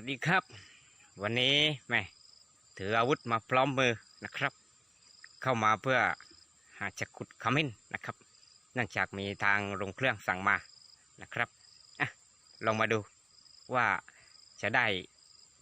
สดีครับ วันนี้แม่ถืออาวุธมาพร้อมมือนะครับ เข้ามาเพื่อหาจะขุดขมิ้นนะครับ เนื่องจากมีทางโรงเครื่องสั่งมานะครับอะลองมาดูว่าจะได้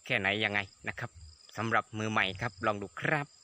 แค่ไหนยังไงนะครับสำหรับมือใหม่ครับลองดูครับ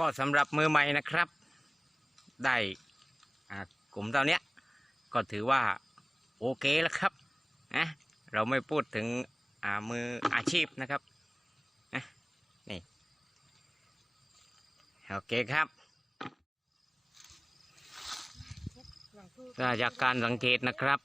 ก็สำหรับมือใหม่นะครับ ได้กลุ่มเท่าเนี้ยก็ถือว่าโอเคแล้วครับนะเราไม่พูดถึงมืออาชีพนะครับนะนี่โอเคครับจากการสังเกตนะครับ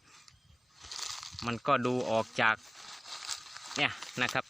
มันก็ดูออกจากเนี่ยนะครับ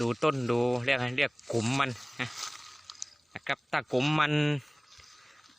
ดูต้นดูเรียกเรียกกลุ่มมันนะ นะครับถ้ากลุ่มมัน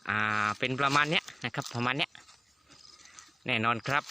อ่าเป็นประมาณเนี้ยนะครับประมาณเนี้ยแน่นอนครับ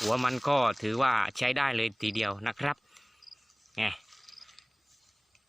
หัวมันก็ถือว่าใช้ได้เลยทีเดียวนะครับไง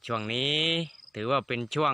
ช่วงนี้ถือว่าเป็นช่วง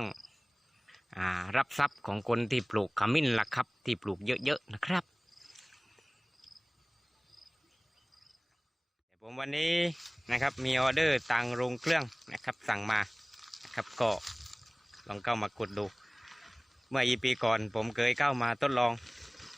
รับทรัพย์ของคนที่ปลูกขมิ้นล่ะครับ ที่ปลูกเยอะๆนะครับผมวันนี้นะครับมีออเดอร์ต่างโรงเครื่องนะครับสั่งมานะครับก็ ลองเข้ามากดดู เมื่ออีปีก่อนผมเคยเข้ามาทดลอง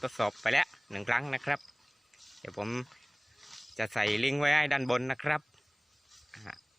ทดสอบไปแล้วหนึ่งครั้งนะครับ เดี๋ยวผมจะใส่ลิงก์ไว้ให้ด้านบนนะครับ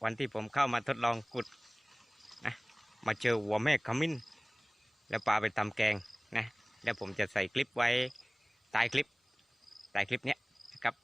วันที่ผมเข้ามาทดลองกุดนะมาเจอหัวแม่ขมิ้น แล้วปลาไปตำแกงนะแล้วผมจะใส่คลิปไว้ใต้คลิปใต้คลิปเนี้ยนะครับ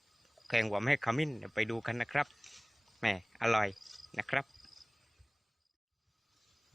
แกงหัวแม่ขมิ้นไปดูกันนะครับแหม่อร่อยนะครับ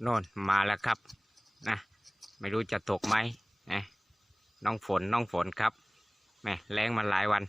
โน่นมาแล้วครับนะไม่รู้จะตกไหมนะน้องฝนน้องฝนครับแม่แรงมาหลายวัน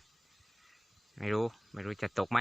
ไม่รู้ไม่รู้จะตกไหม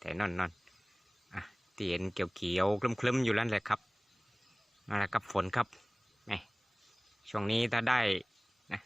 แต่นอนนอนอะที่เห็นเขียวเขียวๆคลึ้มๆอยู่นั่นแหละครับมาแล้วครับฝนครับแม่ช่วงนี้ถ้าได้นะ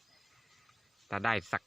ถ้าได้สัก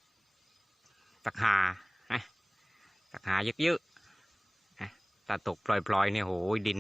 สักหานะสักหาเยอะๆนะถ้าตกปล่อยๆเนี่ยโหดิน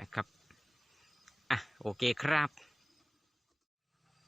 นะครับ อะโอเคครับ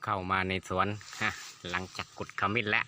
เข้ามาในสวนฮะหลังจากกุดขมิ้นแล้ว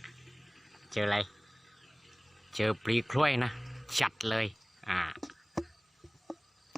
เจออะไร เจอปลีกล้วยนะจัดเลยอ่า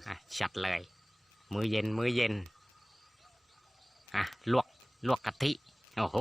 อะจัดเลย มือเย็นมือเย็นอะลวกลวกกะทิโอ้โห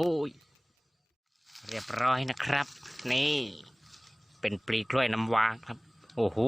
เรียบร้อยนะครับ นี่เป็นปลีกล้วยน้ำว้าครับ โอ้โห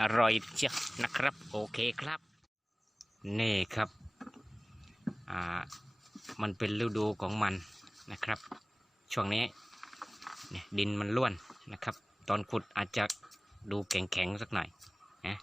อร่อยเชียวนะครับ โอเคครับ นี่ครับ มันเป็นฤดูของมันนะครับ ช่วงนี้นดินมันร่วนนะครับ ตอนขุดอาจจะดูแข็งๆสักหน่อยนะ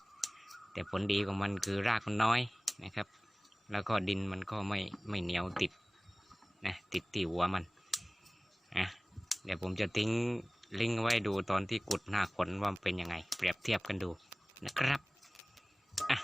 แต่ผลดีของมันคือรากมันน้อยนะครับ แล้วก็ดินมันก็ไม่ไม่เหนียวติดนะติดที่หัวมันนะเดี๋ยวผมจะทิ้งลิงก์ไว้ดูตอนที่กุดหน้าขนว่าเป็นยังไง เปรียบเทียบกันดูนะครับอะ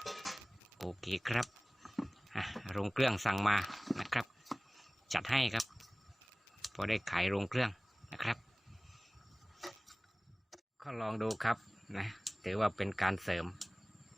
โอเคครับ โรงเครื่องสั่งมานะครับ จัดให้ครับพอได้ขายโรงเครื่องนะครับ ก็ลองดูครับนะถือว่าเป็นการเสริม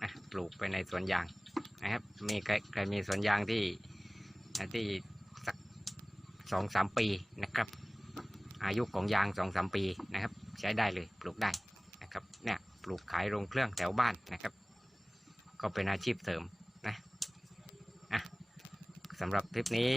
นะปลูกไปในสวนยางนะครับ มีใครมีสวนยางที่ที่สักสองสามปีนะครับ อายุของยางสองสามปีนะครับ ใช้ได้เลยปลูกได้นะครับเนี่ยปลูกขายโรงเครื่องแถวบ้านนะครับ ก็เป็นอาชีพเสริมนะ สำหรับคลิปนี้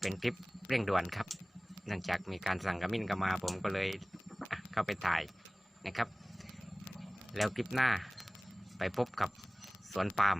เป็นคลิปเร่งด่วนครับ เนื่องจากมีการสั่งกระมิ้นกันมาผมก็เลยเข้าไปถ่ายนะครับ แล้วคลิปหน้าไปพบกับสวนปาล์ม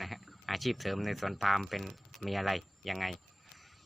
นะฮะอาชีพเสริมในสวนปาล์มเป็นมีอะไรยังไง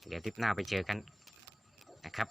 เดี๋ยวคลิปหน้าไปเจอกันนะครับ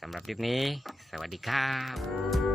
สำหรับคลิปนี้ สวัสดีครับ